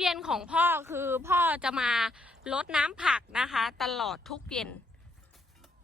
เย็นของพ่อคือพ่อจะมาลดน้ำผักนะคะ ตลอดทุกเย็น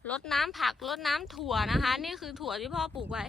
ลดน้ำผักลดน้ำถั่วนะคะ นี่คือถั่วที่พ่อปลูกไว้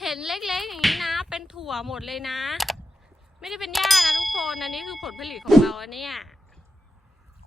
เห็นเล็กๆอย่างนี้นะ เป็นถั่วหมดเลยนะ ไม่ได้เป็นหญ้านะทุกคนอันนี้คือผลผลิตของเราอันเนี่ย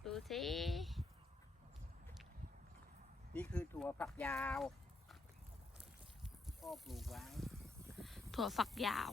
ดูสินี่คือถั่วฝักยาวพ่อปลูกไว้ ถั่วฝักยาว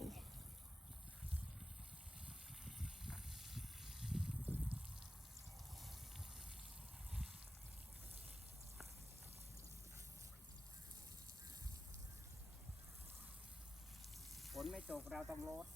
ตกเราต้องลด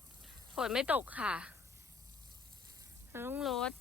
ฝนไม่ตกค่ะเราต้องลด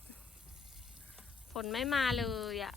ฝนไม่มาเลยอะ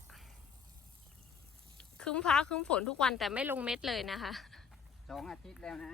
ครึ้มฟ้าครึ้มฝนทุกวันแต่ไม่ลงเม็ดเลยนะคะ สองอาทิตย์แล้วนะ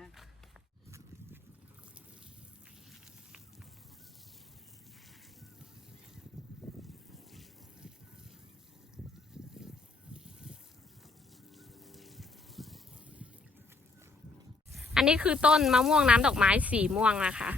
อันนี้คือต้นมะม่วงน้ำดอกไม้สีม่วงนะคะ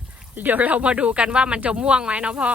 เดี๋ยวเรามาดูกันว่ามันจะม่วงไหมเนาะพ่อ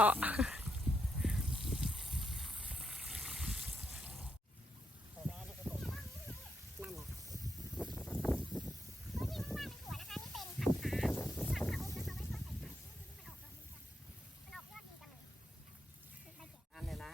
อันนี้นะ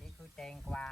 นี่คือแตงกวา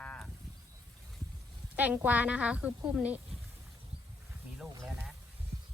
แตงกวานะคะ คือพุ่มนี้มีลูกแล้วนะ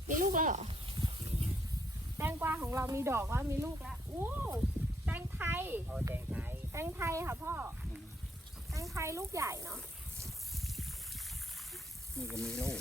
มีลูกแล้วเหรอมีแตงกวาของเรามีดอกแล้วมีลูกแล้วอู้แตงไทยโอ้แตงไทยแตงไทยค่ะพ่อ อืมแตงไทยลูกใหญ่เนาะ นี่ก็มีลูก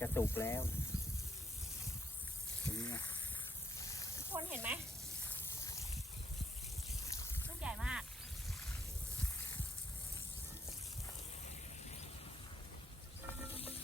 จะสุกแล้วตรงเนี้ยทุกคนเห็นไหมลูกใหญ่มาก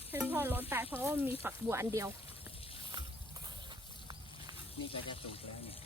ให้พ่อลดแต่เพราะว่ามีฝักบัวอันเดียว นี่ก็จะสุกแล้วเนี่ย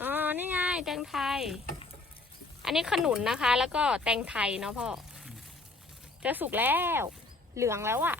อ๋อ นี่ไงแตงไทย อันนี้ขนุนนะคะ แล้วก็แตงไทยเนาะพ่อ จะสุกแล้ว เหลืองแล้วอะ่ะ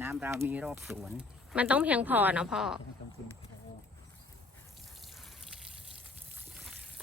น้ำเรามีรอบสวน มันต้องเพียงพอเนาะพ่อ ต้องกินโ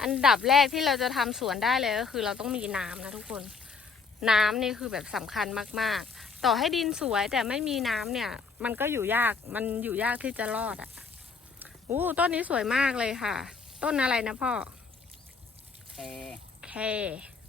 อ้อันดับแรกที่เราจะทำสวนได้เลยก็คือ เราต้องมีน้ำนะทุกคน น้ำนี่คือแบบสำคัญมากๆ ต่อให้ดินสวยแต่ไม่มีน้ำเนี่ย มันก็อยู่ยากมันอยู่ยากที่จะรอดอะ่ะอู้ต้นนี้สวยมากเลยค่ะ ต้นอะไรนะพ่อแค่แค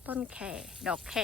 ต้นแคดอกแค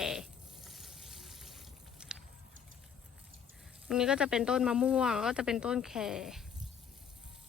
ตรงนี้ก็จะเป็นต้นมะม่วงก็จะเป็นต้นแค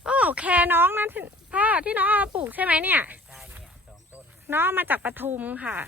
โอ้แคน้องนั้นพ่อที่น้องเอามาปลูกใช่ไหมเนี่ย น้องมาจากปทุมค่ะ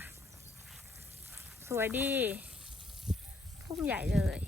สวยดี พุ่มใหญ่เลย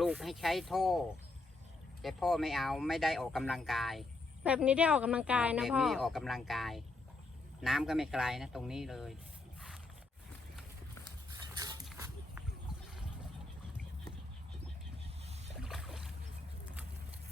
ลูกให้ใช้โท่ แต่พ่อไม่เอาไม่ได้ออกกำลังกายแบบนี้ได้ออกกำลังกายนะแบบพ่อ นี้ออกกำลังกาย น้ำก็ไม่ไกลนะ ตรงนี้เลย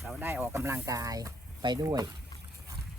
เราได้ออกกำลังกายไปด้วย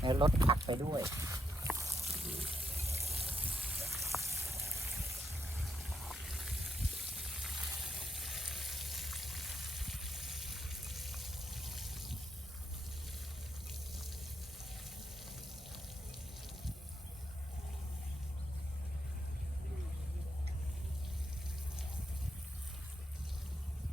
แล้วลดผักไปด้วย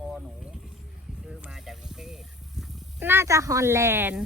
นี่มะละกอหนูที่ซื้อมาจากกรุงเทพน่าจะฮอลแลนด์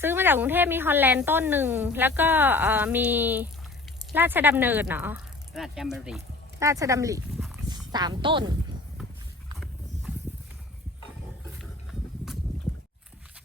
ซื้อมาจากกรุงเทพมีฮอลแลนด์ต้นหนึ่ง แล้วก็เอ่อมีราชดำเนินเนาะราชบุรีราชดำริสามต้น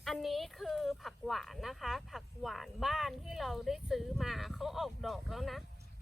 อันนี้คือผักหวานนะคะ ผักหวานบ้านที่เราได้ซื้อมาเขาออกดอกแล้วนะ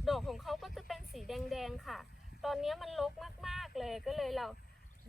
ดอกของเขาก็จะเป็นสีแดงๆค่ะ ตอนนี้มันรกมากๆเลยก็เลยเรา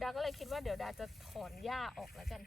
ดาก็เลยคิดว่าเดี๋ยวดาจะถอนหญ้าออกแล้วกัน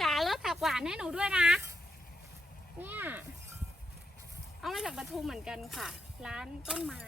จ๋าเลือกผักหวานให้หนูด้วยนะ เนี่ย เอามาจากปทุมเหมือนกันค่ะ ร้านต้นไม้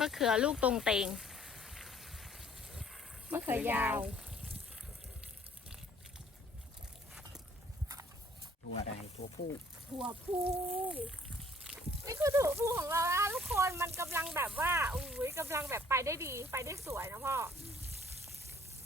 มะเขือลูกตรงเตงมะเขือยาว ตัวอะไรตัวผู้ถั่วพูนี่คือถั่วพูของเรานะทุกคนมันกำลังแบบว่าอุ้ยกำลังแบบไปได้ดีไปได้สวยนะพ่อ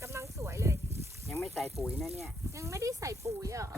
กำลังสวยเลย ยังไม่ใส่ปุ๋ยนะเนี่ยยังไม่ได้ใส่ปุ๋ยเหรอ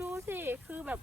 ดูสิคือแบบ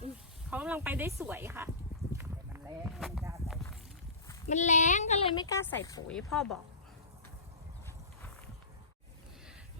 เขากำลังไปได้สวยค่ะ แต่มันแรงไม่กล้าใส่ปุ๋ย มันแรงก็เลยไม่กล้าใส่ปุ๋ยพ่อบอก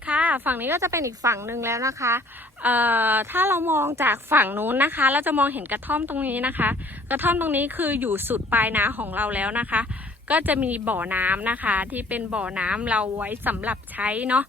ค่ะฝั่งนี้ก็จะเป็นอีกฝั่งหนึ่งแล้วนะคะเอ่อถ้าเรามองจากฝั่งนู้นนะคะ เราจะมองเห็นกระท่อมตรงนี้นะคะ กระท่อมตรงนี้คืออยู่สุดปลายนาของเราแล้วนะคะ ก็จะมีบ่อน้ำนะคะ ที่เป็นบ่อน้ำเราไว้สำหรับใช้เนาะ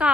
ก็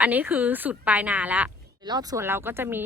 อันนี้คือสุดปลายนาแล้ว รอบสวนเราก็จะมี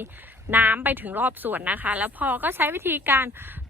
น้ำไปถึงรอบสวนนะคะ แล้วพอก็ใช้วิธีการ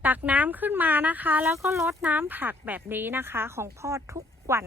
ตักน้ำขึ้นมานะคะ แล้วก็ลดน้ำผักแบบนี้นะคะ ของพ่อทุกวัน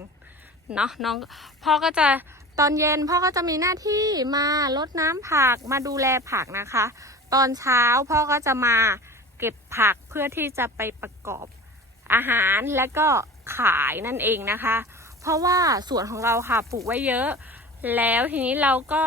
เนาะน้องพ่อก็จะตอนเย็นพ่อก็จะมีหน้าที่มาลดน้ำผักมาดูแลผักนะคะ ตอนเช้าพ่อก็จะมาเก็บผักเพื่อที่จะไปประกอบอาหารและก็ขายนั่นเองนะคะ เพราะว่าสวนของเราค่ะปลูกไว้เยอะ แล้วทีนี้เราก็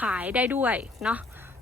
ขายได้ด้วยเนาะ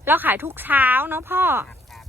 เราขายทุกเช้าเนาะพ่อครับครับ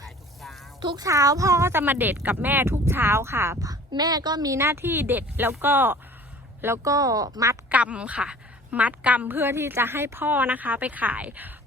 ขายทุกเช้าทุกเช้าพ่อก็จะมาเด็ดกับแม่ทุกเช้าค่ะ แม่ก็มีหน้าที่เด็ดแล้วก็แล้วก็มัดกำค่ะ มัดกำเพื่อที่จะให้พ่อนะคะไปขาย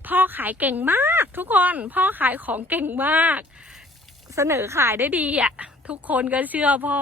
พ่อขายเก่งมาก ทุกคนพ่อขายของเก่งมาก เสนอขายได้ดีอะ ทุกคนก็เชื่อพ่อ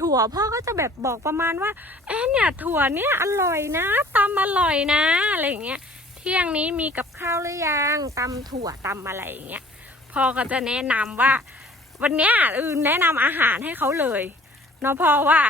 ถั่วพ่อก็จะแบบบอกประมาณว่า เอ๊ะเนี่ยถั่วเนี่ยอร่อยนะตำอร่อยนะอะไรอย่างเงี้ย เที่ยงนี้มีกับข้าวหรือยังตำถั่วตำอะไรอย่างเงี้ยพ่อก็จะแนะนำว่า วันเนี้ยเออแนะนำอาหารให้เขาเลยเนาะพ่อว่า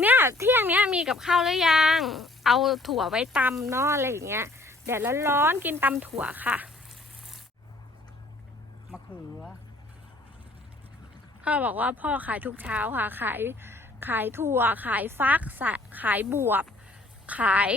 เนี่ยเที่ยงเนี้ยมีกับข้าวหรือยัง เอาถั่วไว้ตำเนาะอะไรอย่างเงี้ยแดดร้อนๆกินตำถั่วค่ะมะเขือพ่อบอกว่าพ่อขายทุกเช้าค่ะ ขาย ขายถั่ว ขายฟักสะขายบวบ ขาย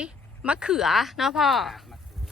มะเขือเนาะพ่อครับมะเขือ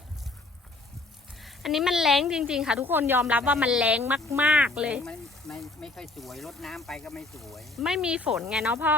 อันนี้มันแรงจริง ๆ ค่ะ ทุกคนยอมรับว่ามันแรงมาก ๆ เลย ไม่ไม่ไม่ค่อยสวยรดน้ำไปก็ไม่สวย ไม่มีฝนไงเนาะพ่อ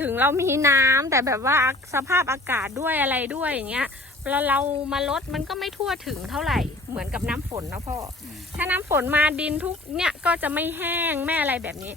ถึงเรามีน้ำแต่แบบว่าสภาพอากาศด้วยอะไรด้วยอย่างเงี้ยเวลาเรามาลดมันก็ไม่ทั่วถึงเท่าไหร่เหมือนกับน้ำฝนนะพ่ออืมถ้าน้ำฝนมาดินทุกเนี่ยก็จะไม่แห้งไม่อะไรแบบนี้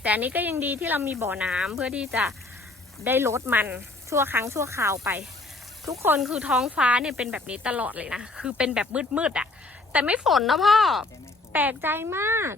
แต่อันนี้ก็ยังดีที่เรามีบ่อน้ำเพื่อที่จะได้ลดมันชั่วครั้งชั่วคราวไป ทุกคนคือท้องฟ้าเนี่ยเป็นแบบนี้ตลอดเลยนะคือเป็นแบบมืดๆอะ่ะ แต่ไม่ฝนนะพ่อแต่ไม่สวยแปลกใจมาก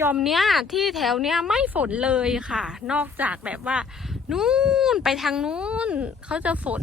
ยอมเนี้ยที่แถวเนี้ยไม่ฝนเลยค่ะ นอกจากแบบว่า นู่นไปทางนู้นเขาจะฝน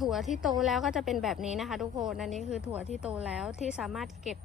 ถั่วที่โตแล้วก็จะเป็นแบบนี้นะคะ ทุกคนอันนี้คือถั่วที่โตแล้วที่สามารถเก็บ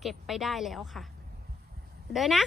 เก็บไปได้แล้วค่ะ เดินนะ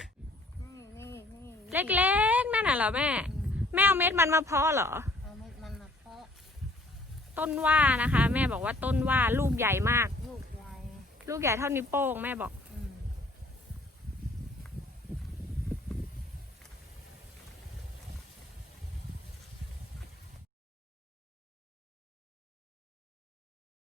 นี่นี่นี่เล็กๆ นั่นน่ะเหรอแม่ แม่เอาเม็ดมันมาเพาะเหรอเอาเม็ดมันมาเพาะต้นว่านะคะ แม่บอกว่าต้นว่าลูกใหญ่มาก ลูกใหญ่ ลูกใหญ่เท่านิ้วโป้งแม่บอก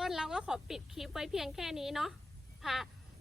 ก็ขอปิดคลิปไว้เพียงแค่นี้เนาะพา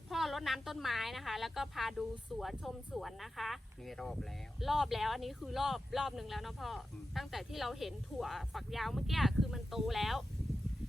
พ่อรดน้ำต้นไม้นะคะ แล้วก็พาดูสวนชมสวนนะคะ นี่รอบแล้ว รอบแล้วอันนี้คือรอบรอบหนึ่งแล้วเนาะพ่ออม ตั้งแต่ที่เราเห็นถั่วฝักยาวเมื่อกี้อะคือมันโตแล้ว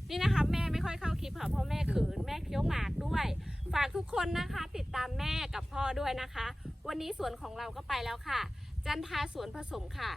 นี่นะคะ แม่ไม่ค่อยเข้าคลิปค่ะเพราะแม่เขินแม่เคี้ยวหมากด้วย ฝากทุกคนนะคะ ติดตามแม่กับพ่อด้วยนะคะ วันนี้สวนของเราก็ไปแล้วค่ะ จันทาสวนผสมค่ะ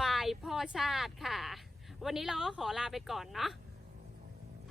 บายพ่อชาติค่ะ วันนี้เราก็ขอลาไปก่อนเนาะ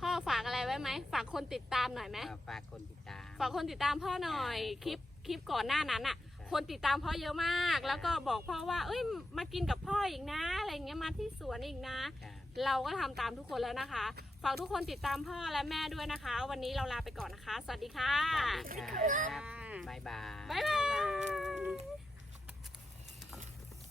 พ่อฝากอะไรไว้ไหม ฝากคนติดตามหน่อยไหมอ่าฝากคนติดตาม ฝากคนติดตามพ่อหน่อย คลิปคลิปก่อนหน้านั้นอะคนติดตามพ่อเยอะมาก แล้วก็บอกพ่อว่า เอ้ย มากินกับพ่ออีกนะ อะไรเงี้ย มาที่สวนอีกนะครับเราก็ทำตามทุกคนแล้วนะคะ ฝากทุกคนติดตามพ่อและแม่ด้วยนะคะ วันนี้เราลาไปก่อนนะคะ สวัสดีค่ะสวัสดีครับบ๊ายบายบ๊ายบาย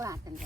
ว่ากันไป